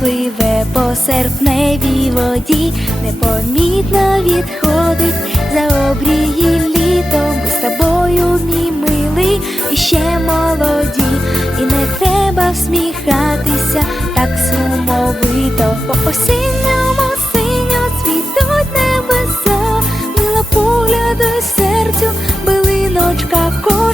пливе по серпневій воді, непомітно відходить за обрії літом. Ми з тобою, мій милий, і ще молоді, і не треба всміхатися так сумовито. По осінньому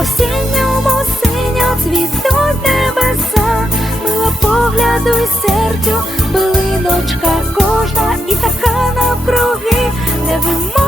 осінньому синьо цвітуть небеса, мила погляду серцю, билиночка кожна, і така навкруги невимовна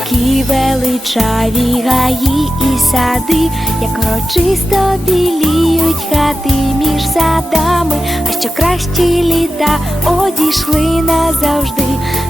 які величаві гаї і сади, як урочисто біліють хати між садами, а що кращі літа одійшли назавжди,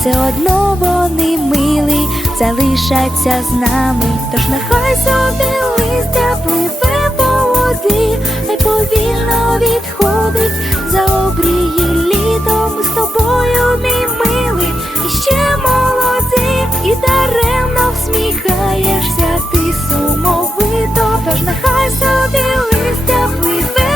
все одно вони милі, залишаться з нами, тож нехай собі листя пливе по воді, хай повільно відходить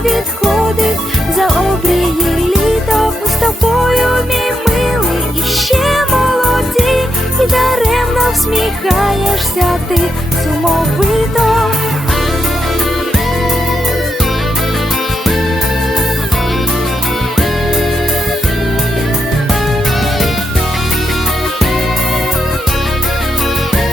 відходить за обрії літо Ми з тобою, мій милий, і ще молоді, і даремно всміхаєшся, ти.